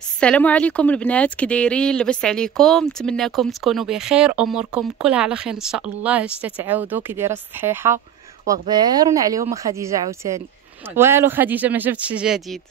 السلام عليكم البنات كي دايرين لاباس عليكم نتمنىكم تكونوا بخير أموركم كلها على خير إن شاء الله اش تتعاودوا كي دايرة الصحيحة وأخبارنا عليهم خديجة عاوتاني. والو خديجة ما جبتش الجديد.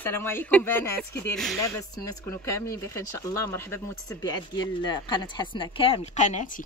السلام عليكم. بنات كي دايرين لاباس نتمنى تكونوا كاملين بخير إن شاء الله. مرحبا بمتتبعات ديال قناة حسنة كامل. قناتي.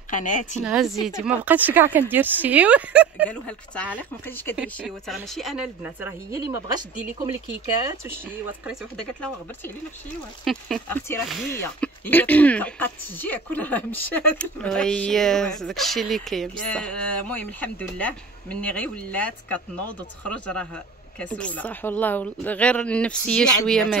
قناتي. غزيدي ما بقيتش كاع كندير الشهيوات قالوها لك في التعاليق ما بقيتيش كديري الشهيوات راه ماشي أنا البنات راه هي اللي ما بغاش دير لكم الكيكات والشهيوات قريت وحدة قالت لها غبرتي علينا في الشهيوات أختي راه هي. هي توقعت التشجيع كلها مشات. وي داكشي اللي كاين بصح. المهم الحمد لله. مني غير ولات كتنوض وتخرج راه كسولة. بصح والله غير النفسية شوية ما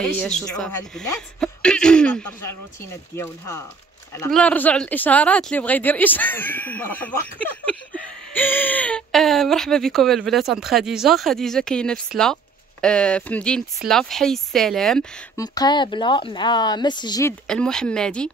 هياش وصافي البنات ترجع الروتينات ديالها لا رجع الإشارات اللي بغى يدير إشارة. مرحبا. آه مرحبا بكم البنات. عند خديجة. خديجة كاينة في سلا آه في مدينة سلا في حي السلام مقابلة مع مسجد المحمدي.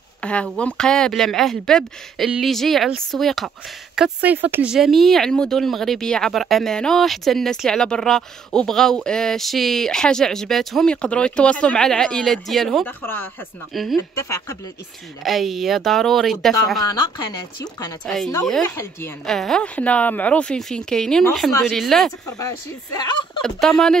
ها هو مقابلة معاه الباب اللي جاي على السويقة. كتصيفط لجميع المدن المغربية عبر أمانة حتى الناس اللي على برا وبغاو آه شي حاجة عجباتهم يقدروا يتواصلوا مع العائلات ديالهم. أخرى حسنة. الدفع قبل الاستلام أي ضروري الدفع. الضمانه قناتي وقناه حسنة أيه. والمحل ديالنا. آه حنا معروفين فين كاينين والحمد لله. 24 ساعة. الضمانه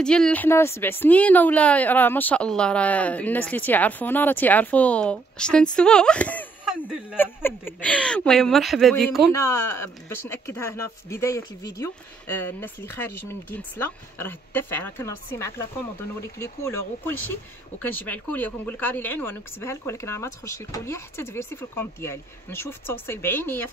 ديال حنا سبع سنين ولا راه ما شاء الله راه الناس اللي تيعرفونا راه تيعرفوا اش تنسواو الحمد لله الحمد لله. المهم مرحبا بكم. هنا باش نأكدها هنا في بداية الفيديو آه الناس اللي خارج من مدينة سلا راه الدفع راه كنرسي معاك la commande ونوريك les couleurs وكل شيء وكنجمع ال colis وكنقول لك راه العنوان ونكتبها لك ولكن راه ما تخرجش ال colis حتى تفيرسي في ال compte ديالي. نشوف التوصيل بعينيا في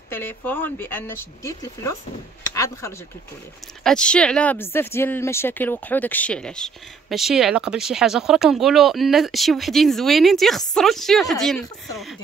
التليفون بأن شديت الفلوس عاد نخرج لك ال colis هادشي على بزاف ديال المشاكل وقعوا داكشي علاش؟ ماشي على قبل شي حاجة أخرى كنقولوا شي وحدين زوينين تيخسروا شي وحدين.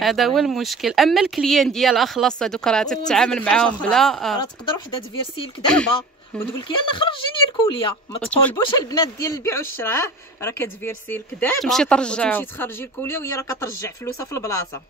هذا هو المشكل أما ال client ديالها خلاص هذوك راه تتعامل معاهم بلا راه تقدر وحدة تفيرسي لك دابا. وتقول لك يلا خرجي لي ال colis. ما تقولبوش البنات ديال البيع والشراء. راه كتفيرسي لك دابا. تمشي ترجعو تمشي تخرجي ال colis وهي راه كترجع فلوسها في البلاصة.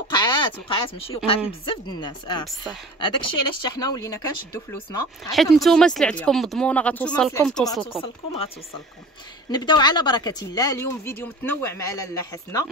وقعات وقعات ماشي وقعات بزاف د الناس. آه. بصح. هذاك الشيء علاش حتى حنا ولينا كنشدوا فلوسنا. حيت نتوما سلعتكم مضمونة غتوصلكم توصلكم توصلكم. غتوصلكم نبداو على بركة الله. اليوم فيديو متنوع مع لاله حسنة.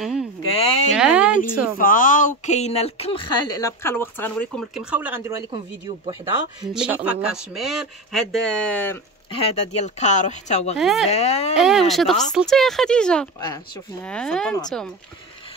كاينة المليفة وكاينة الكمخة. لا بقى الوقت غنوريكم الكمخة ولا غنديروها لكم فيديو بوحدها مليفة كاشمير. هذا هذا ديال الكارو حتى هو غزال. آه واش هذا فصلتيه يا خديجة؟ آه شوف أنتم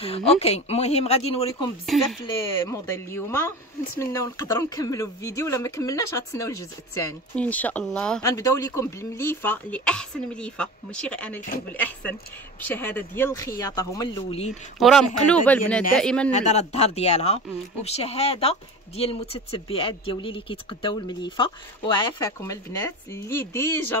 OK المهم غادي نوريكم بزاف les modèles اليوم. نتمناو نقدروا نكملوا الفيديو ولا ما كملناش غتسناو الجزء الثاني. إن شاء الله. غنبداو لكم بالمليفة اللي أحسن مليفة. ماشي غير أنا اللي كنقول احسن بشهادة ديال الخياطة هما الأولين. وراه مقلوبة البنات دائما. هذا راه الظهر ديالها. وبشهادة ديال المتتبعات ديالي اللي كيتقداو المليفة. وعافاكم البنات اللي déjà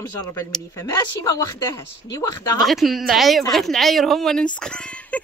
مجربة المليفة. ماشي ما واخداهاش. اللي واخداها. بغيت نعاير بغيت نعايرهم وأنا نسكت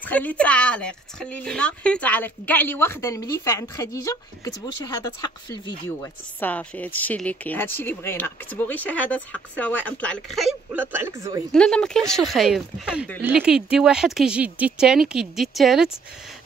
تخلي تعاليق تخلي لينا تعاليق كاع اللي واخده المليفة عند خديجة كتبوا شهادة حق في الفيديوهات. صافي هادشي اللي كاين. هادشي اللي بغينا. كتبوا غير شهادة حق سواء طلع لك خايب ولا طلع لك زوين. لا لا ما كاينش الخايب. الحمد لله. اللي كيدي واحد كيجي يدي الثاني كيدي الثالث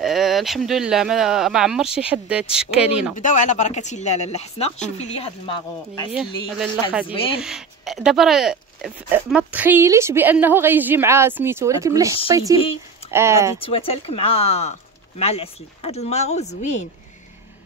آه الحمد لله ما, ما عمر شي حد تشكى لينا. نبداو على بركة الله لاله حسنة. شوفي لي هذا الماغو. عسلي لاله خديجة. دابا ما تخيليش بأنه غيجي مع سميتو ولكن ملي حطيتي غادي تواتلك مع مع العسل. هذا الماغو زوين.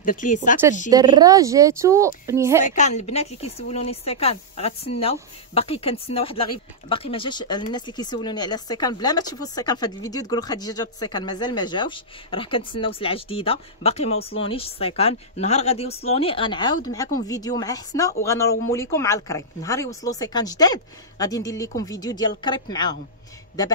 درت ليه sac الدراجاتو نهائي. السكان البنات اللي كيسولوني السكان غتسناو. باقي كنتسنى واحد لاغيب باقي ما جاش الناس اللي كيسولوني على السكان بلا ما تشوفوا السكان في هذا الفيديو تقولوا خديجة جابت السكان مازال ما جاوش. راه كنتسناو سلعة جديدة. باقي ما وصلونيش السكان نهار غادي يوصلوني غنعاود معكم فيديو مع حسنة وغنرومو لكم مع الكريب. نهار يوصلوا سكان جداد غادي ندير لكم فيديو ديال الكريب معاهم. دابا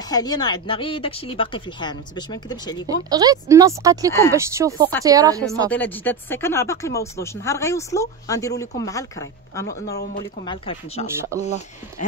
حاليا عندنا غير داكشي اللي باقي في الحانوت باش ما نكذبش عليكم. غير نسقات لكم آه. باش تشوفوا اقتراح الموديلات جداد السكن راه باقي ما وصلوش. نهار غيوصلوا غنديروا لكم مع الكريب. غنروموا لكم مع الكريب إن شاء الله. إن شاء الله.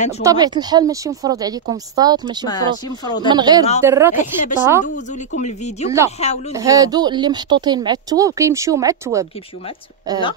بطبيعة الحال ماشي مفروض عليكم ستاك ماشي مفروض ماشي مفروض من غير الدره كتحطها باش ندوزوا لكم الفيديو كنحاولوا هادو اللي محطوطين مع التواب كيمشيو مع التواب. كيمشيو مع التواب. لا.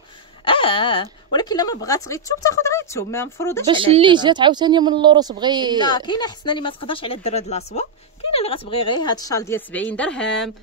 آه ولكن لما بغات غير التوب تاخذ غير التوب ما مفروضاش باش اللي جات عاوتاني من اللوروس بغي لا كاينة حسنة اللي ما تقدرش على الدرة د la soie كاينة اللي غتبغي غير هاد الشال ديال 70 درهم.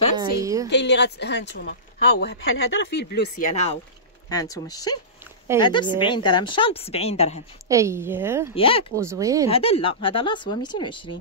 فهمتي. كاين اللي غت ها نتوما. ها هو بحال هذا راه فيه ال bleu ciel ها هو. ها نتوما شتي؟ أيه. هذا ب 70 درهم شال ب 70 درهم. اييه ياك؟ وزوين. هذا لا هذا la soie 220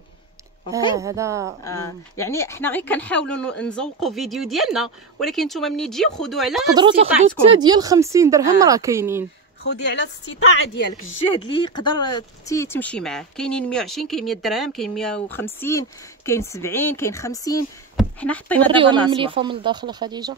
OK؟ آه هذا آه. يعني حنا غير كنحاولوا نزوقوا فيديو ديالنا ولكن نتوما ملي تجيو خذوا على تقدروا تاخذوا. حتى ديال 50 درهم آه. راه كاينين. خذي على الاستطاعه ديالك. الجهد اللي يقدر تمشي معاه. كاينين 120 كاين 100 درهم كاين 150 كاين 70 كاين 50 حنا حطينا دابا la soie المليفه من الداخل خديجة.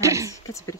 هانتي كتبري.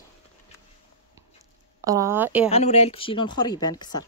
رائعه غنوريها لك بشي لون اخر يبان كثر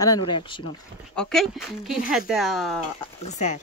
أنا نوريها لك شي لون اخر OK؟ كاين هذا غزال.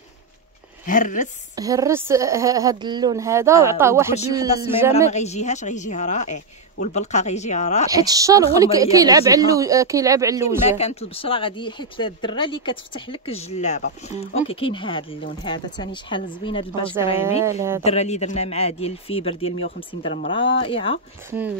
هرس. هرس ه- هاد اللون هذا وعطاه واحد سميمه ما الجمال. غيجيهاش غيجيها رائع. والبلقة غيجيها رائع. حيت الشال هو اللي والخمرية كيلعب على. آه، كيلعب على كما الوجه. كانت البشرة غادي حيت الدرة اللي كتفتح لك الجلابة. OK كاين هذا اللون هذا ثاني شحال زوين هذا الباش كريمي هذا. الدرة اللي درنا معاه ديال الفيبر ديال 150 درهم رائعة.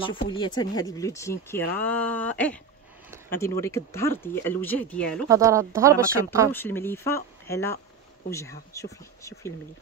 شوفوا لي ثاني هذا ال bleu jean كي رائع. غادي نوريك الظهر ديال الوجه ديالو. هذا راه الظهر باش ما يبقى. كنطلوش المليفة على وجهها. شوفي شوفي المليفه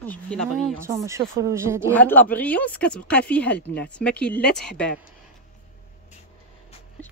شوفي la brillance. نتوما شوفوا الوجه وهاد ديالو la brillance كتبقى فيها البنات. ما كاين لا تحباب.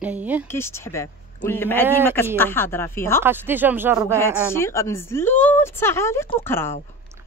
أييه. كاينش تحباب. واللمعه ديما كتبقى. حاضرة فيها. بقاش déjà مجربة أنا. الشيء غنزلوا التعاليق وقراو.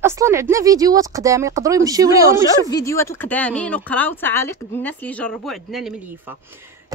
أصلا عندنا فيديوهات قدام يقدروا يمشيو ليهم نرجعوا يشوف الفيديوهات القدامين وقراو تعاليق الناس اللي جربوا عندنا المليفة.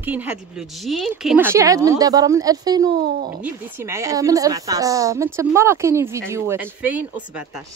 كاين هاد ال bleu jean كاين وماشي هاد عاد من. دابا راه من 2000 و ملي بديتي معايا آه، من ألف 2017 آه، من تما راه كاينين فيديوهات 2017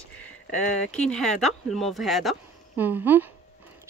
آه كاين هذا الموف هذا.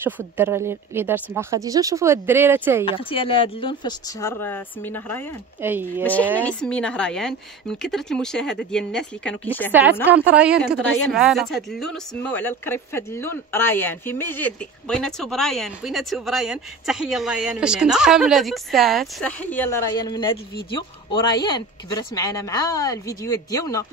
شوفوا الدرة اللي دارت مع خديجة وشوفوا هاد الدريرة حتى هي. عقلتي على هذا اللون فاش تشهر سميناه ريان أييه. ماشي حنا اللي سميناه ريان من كثرة المشاهدة ديال الناس اللي كانوا ديك كيشاهدونا الساعات كانت ريان ريان معانا. بزاف هذا اللون وسماو على الكريب في هذا اللون ريان فيما يجي يدي بغيناتو بريان بغيناتو بريان تحية لريان من فاش هنا كنت حاملة ديك الساعات. تحية لريان من هذا الفيديو. وريان كبرت معنا مع الفيديوهات ديالنا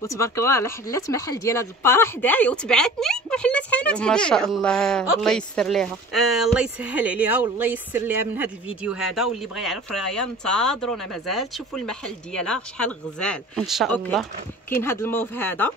وتبارك الله راه حلات محل ديال هذا ال para حدايا وتبعتني وحلات حانوت ما شاء الله. OK. الله يسر ليها. آه الله يسهل عليها والله يسر ليها من هذا الفيديو هذا واللي بغى يعرف ريان انتظرونا مازال تشوفوا المحل ديالها شحال غزال. إن شاء OK. الله. كاين هذا الموف هذا.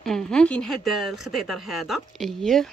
كاين هذا الخضيضر هذا. اييه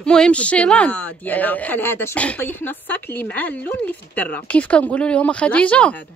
المهم الشيلان. ديالها. بحال هذا شوفوا طيحنا ال sac اللي مع اللون اللي في الدرة. كيف كنقولوا لهم خديجة.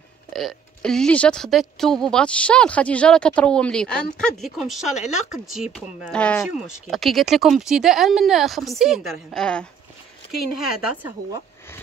اللي جات خدات الثوب وبغات الشال. خديجة راه كتروم ليكم. نقد لكم الشال على قد تجيبكم آه. ماشي مشكل. كي قالت لكم ابتداء من 50 50 درهم. آه. كاين هذا حتى هو.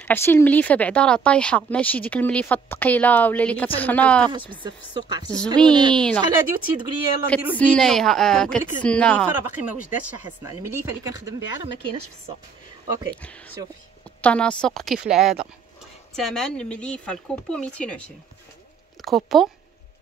عرفتي المليفة بعدا راه طايحة. ماشي ديك المليفة الثقيلة ولا اللي كتخناقش بزاف في السوق عرفتي. ولا- شحال هادي؟ وتي تقولي يلاه نديرو كتسنايها، آه، كتسناها. المليفة راه باقي ما وجداتش حسنا المليفة اللي كنخدم بها راه ما كايناش في السوق. OK شوفي. التناسق كيف العادة؟ ثمن المليفة الكوبو 220 كوبو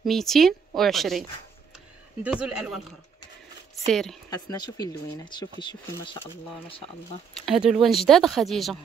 220 ندوزو للالوان الأخرى. سيري. خاصنا شوفي اللوينات شوفي شوفي ما شاء الله ما شاء الله. هادو الوان جداد خديجة.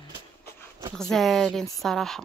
غزالين الصراحة.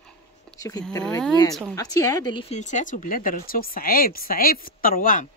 شوفي الدره. ديالو عرفتي هذا اللي فلتات وبلا درتو؟ صعيب صعيب في الطروام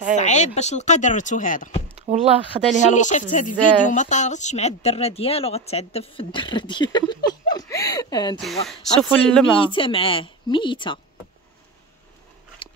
صعيب. باش نلقى درتو هذا. والله خدا ليها الوقت شافت هذا. الفيديو؟ ما طارتش مع الدرة ديالو غتعذب في الدرة ديالو. هانتوما شوفوا اللمعة. ميتة معاه ميتة.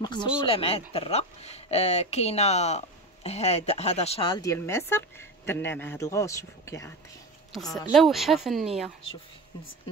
مقتوله مع الدرة. آه كاينة هذا هذا شال ديال مصر. درنا مع هذا الغوص. شوفوا كيعاطي آه، لوحه. فنيه شوفي.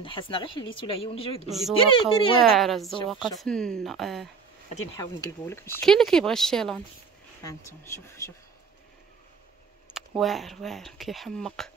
حسنا غير حليتو لها ونجيو الزواقة ديري ديري واعرة الزواقة. فنه آه. غادي نحاول نقلبو لك. كاين اللي كيبغي الشيلان هانتوما شوف شوف واعر واعر كيحمق.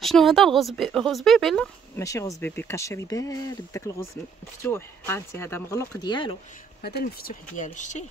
شنو هذا؟ ال rose بي... rose bébé لا؟ ماشي rose bébé كاشري بارد. داك ال rose مفتوح. ها انت هذا مغلق ديالو. هذا المفتوح ديالو شتي.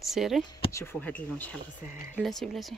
سيري. شوفوا هذا اللون شحال غزال بلاتي بلاتي.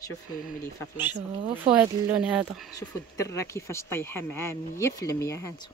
شوفي المليفة في شوفوا هذا اللون هذا. شوفوا الدرة كيفاش طايحة معاه 100% ها أنتم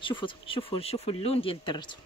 شوفوا شوفوا شوفوا اللون ديال درته.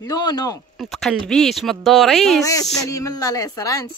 لونو. ما تقلبيش ما دوريش تدوريش لا اليمين لا اليسار انت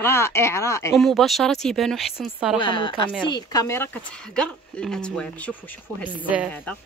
رائع رائع. ومباشرة تيبانوا حسن الصراحه من الكاميرا. الكاميرا كتحقر الاثواب شوفوا شوفوا هذا اللون. هذا.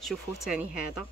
شوفوا ثاني هذا.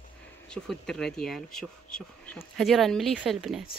شوفوا الدرة ديالو شوف شوف شوف. هذه راه المليفة البنات.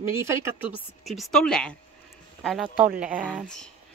مليفه اللي كتلبس تلبس طول العام. على طول العام؟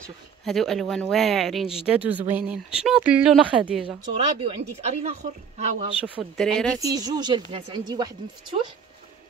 شوفي هادو ألوان واعرين جداد وزوينين. شنو هاد اللون خديجة؟ ترابي وعندي في اري الآخر ها هو. شوفوا عندي الدريرات فيه جوج البنات. عندي واحد مفتوح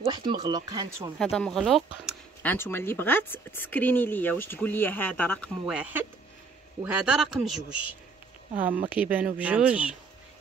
واحد مغلق. ها أنتم هذا مغلوق ها أنتم اللي بغات تسكريني ليا. واش تقول لي هذا رقم واحد وهذا رقم جوج؟ ها هما كيبانوا بجوج.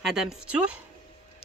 هذا مفتوح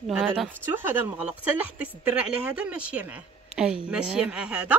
هذا المفتوح هذا المغلق. حتى لا حطيت الدره على هذا ماشية معاه. اييه ماشية مع هذا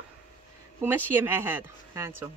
وماشية مع هذا. ها أنتم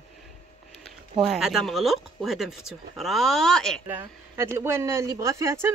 هذا مغلوق وهذا مفتوح. رائع. لا. هاد الألوان اللي بغا فيها حتى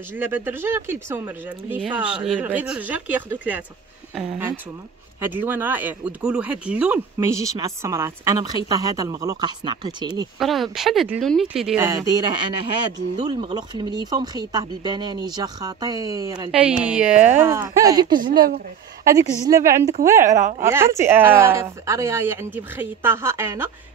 جلابات الرجال كيلبسوهم الرجال. ملي فا. غير الرجال كياخذوا ثلاثة. ها آه. أنتم هاد اللون رائع وتقولوا هاد اللون ما يجيش مع السمرات. أنا مخيطة هذا المغلوق أحسن عقلتي عليه. راه بحال هاد اللونيت اللي آه دايره دايره أنا. هاد اللون المغلوق في المليفة ومخيطاه بالبنانيجه خطيره البنات. اييه. هذيك الجلابة. هذيك الجلابة عندك واعرة. عقلتي آه آه. راهي عندي مخيطاها أنا.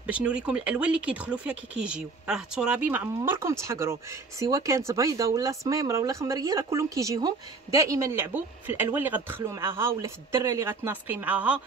باش نوريكم الألوان اللي كيدخلوا فيها كي كيجيو. راه الترابي ما عمركم تحقروا. سواء كانت بيضة ولا سميمره ولا خمرية راه كلهم كيجيهم. دائما لعبوا في الألوان اللي غتدخلوا معاها ولا في الدرة اللي غتناسقي معاها.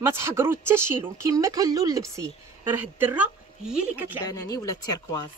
ما تحقروا حتى شي لون كيما كان اللون لبسيه راه الدرة هي اللي كتلعب بناني ولا ال turquoise.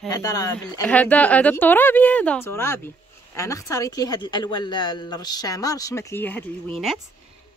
هذا راه هذا هذا. الترابي هذا. ترابي. أنا اختاريت لي هاد الألوان الرشامة رشمت لي هاد اللوينات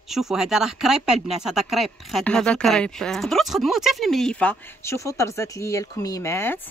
شوفوا هذا راه كريب البنات هذا كريب خدمة هذا. كريب، آه. تقدروا تخدموه حتى في المليفة شوفوا طرزات لي الكميمات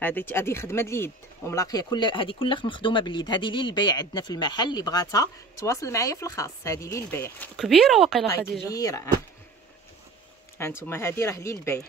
هذه هذه خدمة اليد وملاقية كل هذه كلها مخدومة باليد هذه لي البيع عندنا في المحل اللي بغاتها تواصل معايا في الخاص هذه لي البيع كبيرة واقيلا طيب خديجة كبيرة آه. هانتوما. هذه راه لي البيع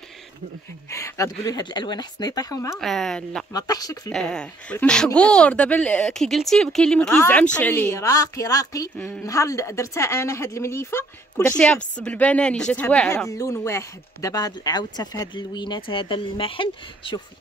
غتقولوا هاد الألوان حسن يطيحوا معاها آه لا. ما طيحش لك في البال. آه. محقور دابا كي قلتي كاين اللي ما كيزعمش عليه. راقي راقي. نهار درتها أنا هاد المليفة. كلشي درتيها بالبناني جات واعرة. اللون واحد. دابا هاد عاودتها في هاد اللوينات هذا المحل. شوفي.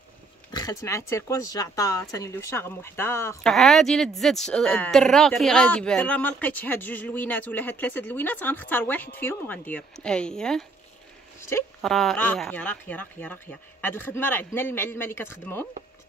دخلت معاه ال turquoise جا عطا ثاني لي charme وحدة أخرى عادي لا تزاد ش- الدرا كي غادي يبان. الدرا ما لقيتش هاد جوج لوينات ولا هاد ثلاثة د اللوينات غنختار واحد فيهم وغندير. اييه شتي رائعه راقية راقية راقية راقية. هاد الخدمة راه عندنا المعلمة اللي كتخدمهم.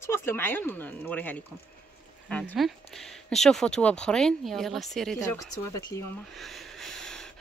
تواصلوا معايا ون- نوريها لكم. نشوفوا تواب اخرين. يلا. سيري كي دابا. جاوك التوابات اليوم؟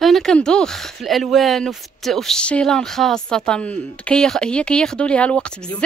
أنا كندوخ في الألوان وفي. وفي الشيلان خاصة. كيخ... هي كياخذوا ليها الوقت بزاف.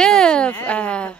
آه.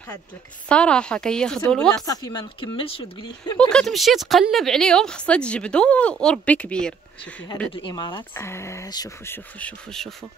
الصراحه كياخذوا الوقت. صافي ما نكملش وتقولي. وكتمشي تقلب عليهم خصها تجبدو وربي كبير. شوفي هذا الإمارات. آه شوفوا شوفوا شوفوا شوفوا.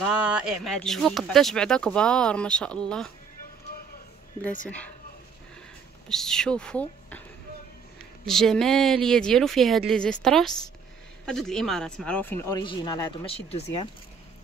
رائع مع هاد شوفوا. قداش بعدا كبار ما شاء الله. بلاتي باش تشوفوا الجمالية ديالو فيه هاد les strass هادو الإمارات معروفين original هادو ماشي ال deuxième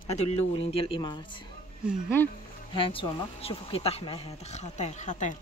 هادو الأولين ديال الإمارات. ها نتوما شوفوا كيطيح مع هذا خطير خطير.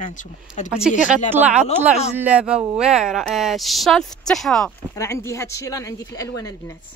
ها نتوما. هاد عرفتي كي غطلع طلع جلابة واعرة. آه الشال فتحها. راه عندي هاد الشيلان عندي في الألوان البنات.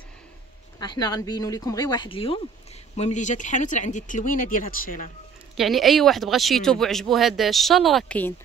إحنا غنبينوا لكم غير واحد اليوم. المهم اللي جات الحانوت راه عندي التلوينة ديال هاد الشيلان يعني أي واحد بغى شي يوتيوب وعجبو هاد الشال راه كاين.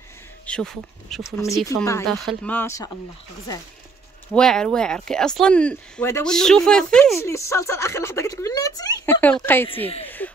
شوفوا شوفوا المليفة من عرفتي داخل. كيطايح؟ ما شاء الله غزال. واعر واعر. كي أصلا ما فيه. ليه الشالطه الآخر لحظة قلت لك بلاتي لقيتي.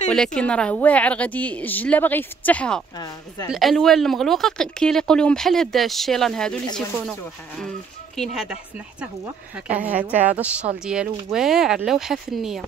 ولكن راه واعر غادي الجلابه غيفتحها آه غزال. الألوان المغلوقة كيليقوا لهم بحال هاد الشيلان هادو اللي تيكونوا. آه. كاين هذا حسن حتى هو. هكا آه، هو. هذا هذا الشال ديالو واعر لوحه فنية.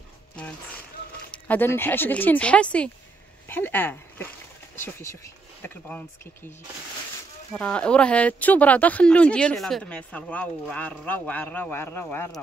هذا النحاس قلتي. نحاسي. بحال آه شوفي شوفي. داك البرونز كي كيجي. راه وراه الثوب راه داخل اللون ديالو في واو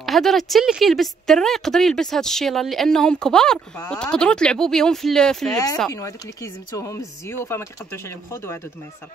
هذا راه حتى اللي كيلبس الدرا يقدر يلبس هاد الشيلان لأنهم كبار كبار. وتقدروا تلعبوا بهم في في اللبسة. فين؟ وهذوك اللي كيزمتوهم الزيوفه ما كيقدروش عليهم خذوا هادو دميسر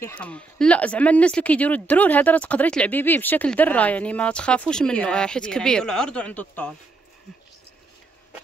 كيحمر لا زعما الناس اللي كيديروا الدرور هذا راه تقدري تلعبي به بشكل درة آه. يعني ما تخافوش منه آه، حيت كبير. عنده العرض وعنده الطول.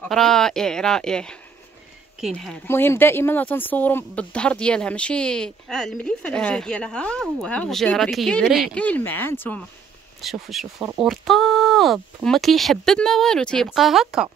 رائع رائع. كاين هذا. مهم دائما لا تنصوروا بالظهر ديالها ماشي آه المليفة الوجه آه. ديالها ها هو ها هو. الوجه راه كيبري. كيلمع كيلمع انتوما شوفوا شوفوا ورطاب وما كيحبب ما والو تيبقى هكا.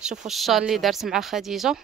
شوفوا الشال اللي دارت مع خديجة.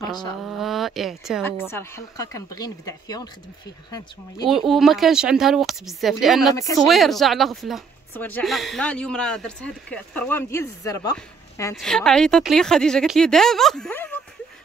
ما شاء الله. رائع حتى هو. أكثر حلقة كنبغي نبدع فيها ونخدم فيها. ها انتوما هي اللي و- وما كانش عندها الوقت بزاف لأن التصوير جا على غفلة. التصوير جا على لا اليوم راه درت هذيك الطروام ديال الزربة. ها انتوما عيطت لي خديجة قالت لي دابا.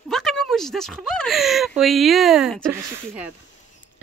باقي ما موجداش خبار ها وياه انتوما شوفي هذا.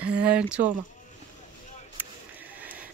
ها انتوما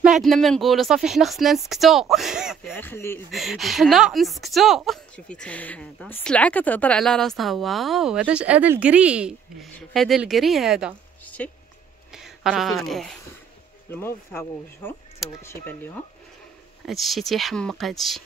ما عندنا ما نقولوا صافي حنا خصنا نسكتوا خلي الفيديو حنا. نسكتوا شوفي ثاني هذا. السلعة كتهضر على راسها. واو هذا هذا الكري هذا الكري هذا. شتي. رائع الموف. ها هو وجهه حتى هو باش يبان لهم هادشي تيحمق هادشي.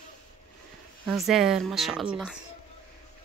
غزال ما شاء الله. أختي.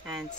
ها انت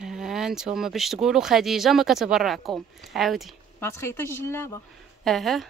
ها انتوما باش تقولوا خديجة ما كتبرعكم. عاودي. ما تخيطيش جلابة. أها.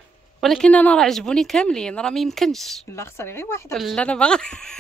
ولكن أنا راه عجبوني كاملين راه ما يمكنش. لا اختاري غير واحد. لا أنا باغا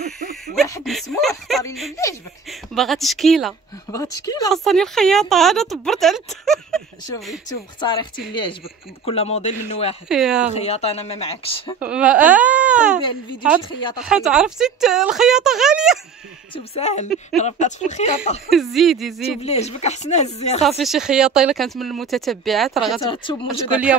واحد مسموح اختاري اللي يعجبك. باغا تشكيلة. بغا تشكيلة. خاصني الخياطة أنا طبرت على شوفي انتو اختاري أختي اللي يعجبك. كل موديل منه واحد. الخياطة أنا ما معكش. ما- على الفيديو شي خياطة حيت عرفتي الخياطة غالية؟ شوف ساهل راه بقات في الخياطة. زيدي شوف زيدي اللي يعجبك أحسن هزي صافي شي خياطة إلا كانت من المتتبعات. راه غتقول لي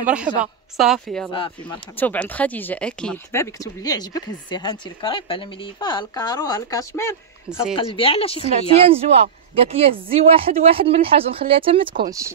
مرحبا. صافي يلا. صافي مرحبا. توب عند خديجة أكيد. مرحبا بك. توب اللي يعجبك هزيها انت الكريب. على مليفة ال carreaux الكاشمير. قلبي على شي سمعتي يا خياط نجوى قالت لي هزي واحد واحد من الحاجة نخليها حتى ما تكونش.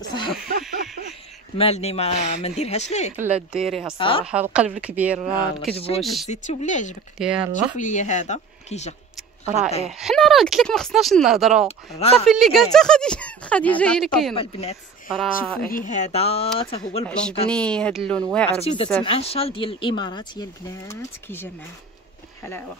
مالني ما ما نديرهاش ليك. لا ديريها الصراحة القلب الكبير ما نكذبوش التوب اللي يعجبك يلا. شوف لي هذا كي جا رائع. حنا راه قلت لك ما خصناش نهضروا صافي اللي قالتها خديجه خديجه هي اللي كاينة البنات. شوفوا لي هذا حتى هو ال bleu canard عجبني هذا اللون واعر عرفتي ودرت بزاف. معاه شال ديال الإمارات يا البنات كي جا معاه. حلاوة.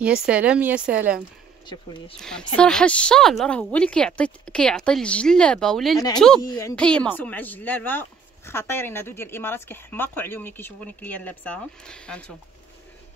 يا سلام يا سلام. شوفوا لي شوفوا صراحة الشال راه هو اللي كيعطي كيعطي الجلابة ولا الثوب عندي عندي مع الجلابة. خطيرين هادو ديال الإمارات كيحماقوا عليهم ملي كيشوفوني clients لابساهم هانتوما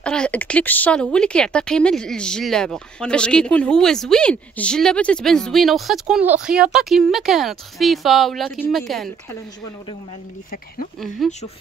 راه قلت لك الشال هو اللي كيعطي قيمة للجلابة. فاش كيكون هو زوين الجلابة تتبان زوينة واخا تكون الخياطة كما كانت خفيفة ولا كما كانت. بحال نجيو نوريهم مع المليفة كحنا. مهم. شوف.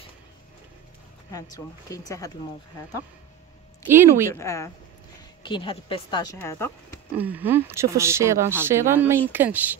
هانتوما كاين حتى هاد الموف هذا. ينوي آه. كاين هاد ال pistache هذا. مهم. شوفوا الشيلان. الشيلان ما. يمكنش.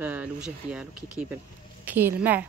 آه، الوجه ديالو كي كيبان. كيلمع.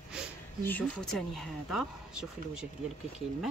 شوفوا تاني هذا. شوفوا الوجه ديالو كي كيلمع.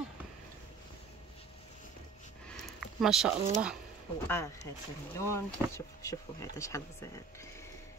ما شاء الله. وآخر اللون شوف شوفوا هذا شحال غزال.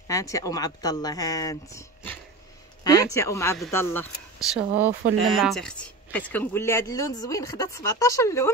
ها انت يا أم عبد الله ها انت. ها انت يا أم عبد الله. شوفوا اللمعة. انت أختي. بقيت كنقول لها هذا اللون زوين خدات 17 لون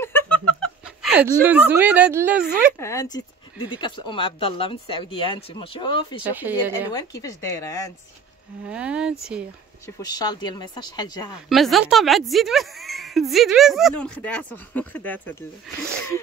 هذا اللون زوين هذا اللون زوين. ها انت dédicace لام عبد الله من السعودية ها انت شوفي شوفي. الألوان كيفاش دايرة ها انت هانتي شوفوا الشال ديال ميسا شحال جا. مازال طابعة تزيد تزيد هاد اللون خداتو خدات هاد اللون.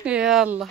يلا.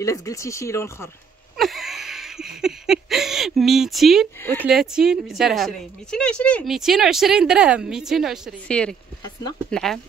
إلا تقلتي شي لون آخر. 230 درهم. 220 220 220 درهم. 220 سيري حسنا. نعم.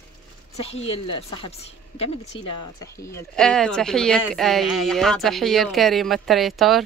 تحية لصاحبتي. كاع ما قلتي لها تحية لل traiteur تحية اي حاضر تحية. الكريمه ال traiteur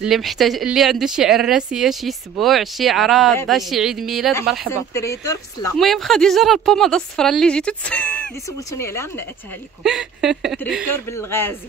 اللي محتاج اللي عنده شي عراسيه شي أسبوع شي عراضه شي عيد ميلاد مرحبا. traiteur في سلا المهم خديجة راه ال pommade الصفراء اللي جيتو. اللي سولتوني عليها نعتها لكم. traiteur بالغازي.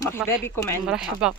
مرحبا بكم عندنا. مرحبا.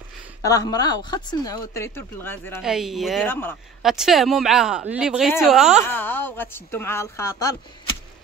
راه مراه واخا تسنعوا ال traiteur بالغازي راه أييه. مديرة مراه غتفاهموا معاها اللي بغيتوها. وغتشدوا معاها الخاطر.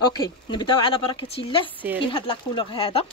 OK نبداو على بركة الله. سيري. كاين هاد la couleur هذا.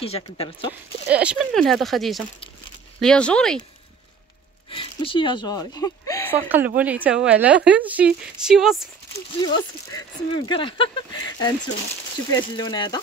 كي جاك درتو. أش من لون هذا خديجة؟ الياجوري ماشي ياجوري. نقلبوا ليه حتى هو على شي شي وصف. شي وصف. سمي مكره أنتم شوفي هاد اللون هذا.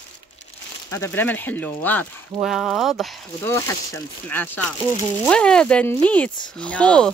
هذا بلا ما نحلو واضح. واضح. وضوح الشمس مع شعر وهو هذا النيت. خوه.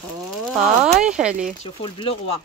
طايح عليه. شوفوا. البلوغوا.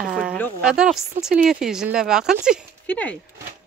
هذا راه فصلتي ليا فيه جلابة عقلتي. فين هي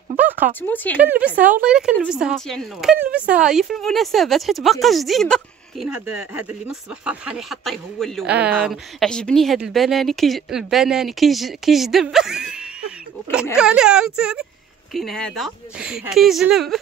باقا تموتي كنلبسها والله إلا كنلبسها. كنلبسها هي في المناسبات حيت باقا جديدة. كاين هذا هذا اللي من الصباح فرحان حطيه هو الأول. آه. عجبني هاد البناني كي البناني كيج... كيجدب وكاين هذا. عاوتاني. كاين هذا. هذا. كيجلب.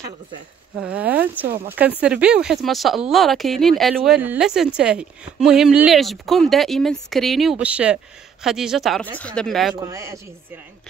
شحال غزال ها انتوما. كنسربيو حيت ما شاء الله راه كاينين الوان لا تنتهي. المهم اللي عجبكم دائما سكرينيو باش خديجة تعرف تخدم معاكم.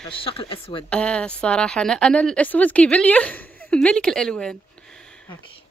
الشق الأسود. آه الصراحه أنا أنا الأسود كيبان لي ملك الألوان.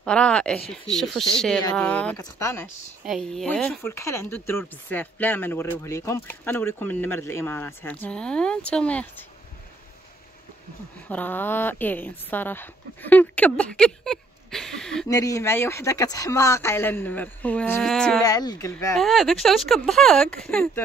رائع. شوفوا ما الشيران. كتقطعناش المهم أييه. شوفوا الكحل عنده الدرور بزاف. بلا ما نوريوه لكم غنوريكم النمر ديال الإمارات. ها. أنتم. ها انتوما يا أختي. رائعين الصراحه كضحكي ناري معايا وحدة كتحماق على النمر. لها على القلب آه داكشي علاش كضحك؟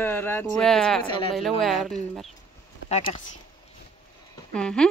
واعر هاد الا النمر. واعر النمر. هاك أختي. أها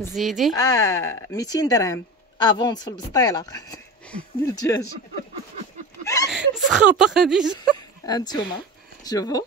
زيدي. آه 200 درهم. avance في البسطيلة. ديال الدجاج. سخاطه خديجة. هانتوما شوفوا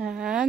ها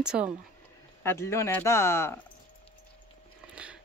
هاد اللون هذا.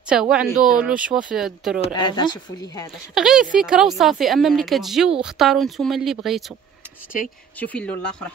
حتى هو عنده الدرور. le choix في الدرور هذا شوفوا لي هذا غير فكره هذا وصافي اما ملي. كتجيو اختاروا نتوما اللي بغيتو. شتي؟ شوفي اللون الآخر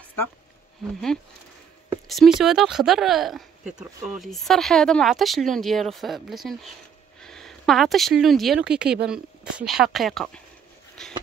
مهم. سميتو هذا الخضر؟ بترولي الصراحه هذا ما عطاش اللون ديالو بلاتي ما عطاش اللون ديالو كي كيبان في الحقيقة.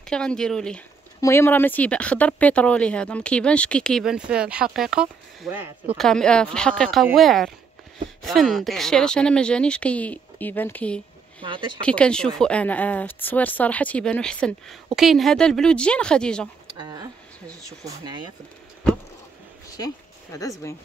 كي غنديروا ليه؟ المهم راه ما تيبان خضر بترولي هذا ما كيبانش كي كيبان في الحقيقة. في. آه في الحقيقة رائع. واعر. فن رائع، داكشي علاش أنا ما جانيش كي ما حقه كي في كنشوفوا أنا. آه في التصوير صراحة تيبانوا حسن. وكاين هذا ال blue jean أ خديجة. آه نجي نشوفوه هنايا شتي هذا زوين.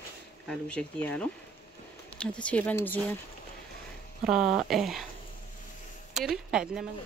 ها الوجه ديالو. هذا تيبان مزيان. رائع. عندنا من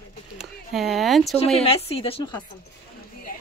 ها انتوما شوفي مع السيدة شنو خاص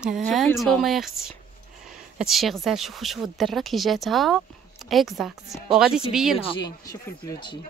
ها الماء. يا أختي هادشي غزال. شوفوا شوفوا الدرة كي جاتها. exact وغادي تبينها. شوفي ال blue jean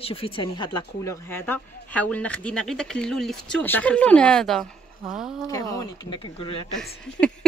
شوفي تاني هاد la couleur هذا حاولنا خدينا غير داك اللون اللي شنو داخل اللون. هذا؟ آه. كموني كنا كنقولوا قلت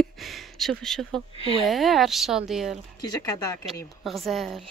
شوفوا شوفوا واعر الشال ديالو. كي جاك هذا كريم. غزال.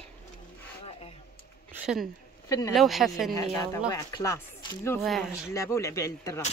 فن. زوين فنية هذا، هذا والله. واعر classe. اللون في الجلابه ولعبي على الدرة.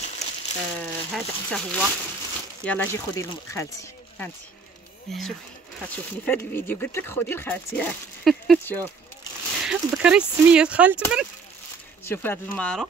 آه هذا حتى هو. يلا جي خدي خالتي. هانتي شوفي غتشوفني في هذا الفيديو. قلت لك خدي لخالتي ها. شوف. ذكري السميات خالت من. شوف هذا المارو.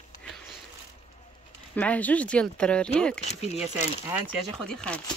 معاه جوج ديال الدراري. ياك. شوفي ليا ثاني. ها انت أجي خدي خالتي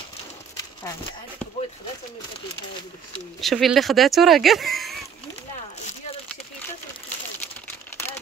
ها. شوفي اللي خداتو راه كاع.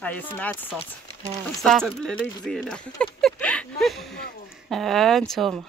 هاي سمعت الصوت. الصوت صافي بلا يقزيلها ها انتوما.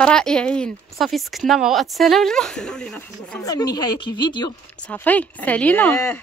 رائعين. صافي سكتنا ما غاتسالاو الماء سلام لينا وصلنا لنهاية الفيديو. صافي سالينا.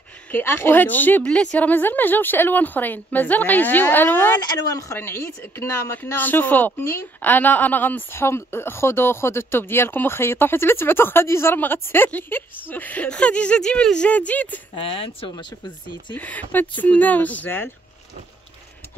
لون. الشيء بلاتي راه مازال ما جاوش ألوان أخرين. مازال غيجيو ألوان. الالوان أخرين. عييت كنا ما كنا شوفوا. أنا أنا غنصحهم خذوا خذوا التوب ديالكم وخيطوا حيت الا تبعتوا خديجة راه ما غتساليش. خديجة ديما الجديد. ها أنتم شوفوا الزيتي. ما تسناوش.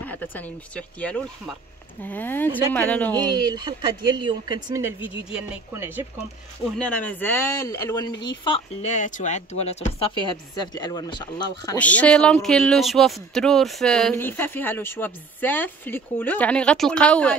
هذا ثاني المفتوح ديالو الأحمر. ها أنتم على لون هي الحلقة ديال اليوم كنتمنى الفيديو ديالنا يكون عجبكم. وهنا راه مازال الألوان مليفة لا تعد ولا تحصى فيها بزاف د الألوان ما شاء الله. واخا والشيلان كاين لكم. choix في الدرور في مليفة فيها le choix بزاف les couleurs. يعني غتلقاو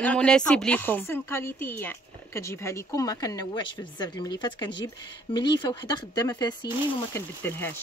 المناسب كتلقاو ليكم. أحسن qualité يعني كتجيبها لكم ما كنوعش في بزاف د المليفات كنجيب مليفة وحدة خدامة فيها سنين وما كنبدلهاش.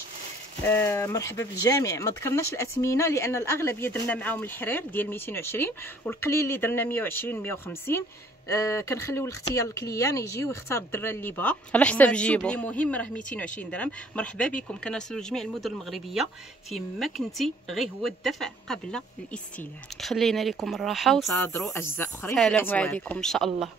آه مرحبا بالجميع. ما ذكرناش الأثمنة لأن الاغلبيه درنا معاهم الحرير ديال 220 والقليل اللي درنا 120 150 آه كنخليو الاختيار للكليان يجي ويختار الدرة اللي بغا. على حساب ومكتوب جيبو. لي مهم راه 220 درهم. مرحبا بكم. كنرسلوا لجميع المدن المغربية فيما كنتي غير هو الدفع قبل الاستلام خلينا لكم الراحة. انتظروا أجزاء أخرين والسلام الأسواق. عليكم. إن شاء الله.